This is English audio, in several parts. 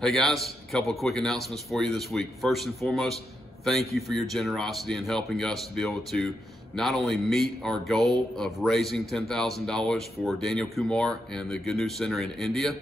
Hey guys, a couple of quick announcements for you this week. First and foremost, thank you for your generosity in helping us to be able to not only meet our goal of raising $10,000 for Daniel Kumar and the Good News Center in India,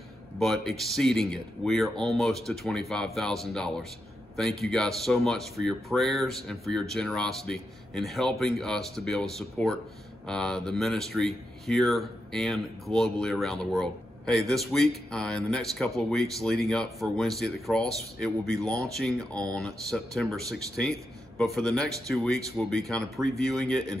but exceeding it. We are almost to $25,000. Thank you guys so much for your prayers and for your generosity in helping us to be able to support uh, the ministry here and globally around the world. Hey, this week, uh, in the next couple of weeks leading up for Wednesday at the Cross, it will be launching on September 16th. But for the next two weeks, we'll be kind of previewing it and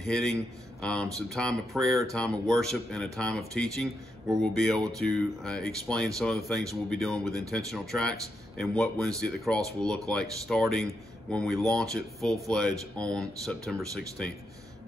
hitting um, some time of prayer, time of worship, and a time of teaching where we'll be able to uh, explain some of the things we'll be doing with intentional tracks and what Wednesday at the Cross will look like starting when we launch it full fledged on September 16th.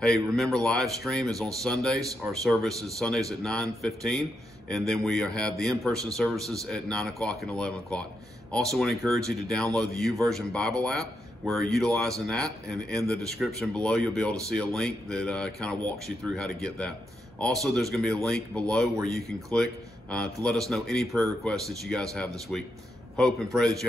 Hey, remember live stream is on Sundays. Our service is Sundays at 9:15, and then we have the in-person services at 9 o'clock and 11 o'clock. Also, want to encourage you to download the YouVersion Bible app. We're utilizing that, and in the description below, you'll be able to see a link that uh, kind of walks you through how to get that. Also, there's going to be a link below where you can click uh, to let us know any prayer requests that you guys have this week. Hope and pray that you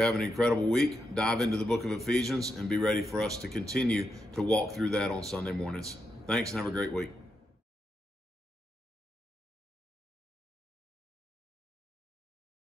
have an incredible week. Dive into the book of Ephesians and be ready for us to continue to walk through that on Sunday mornings. Thanks and have a great week.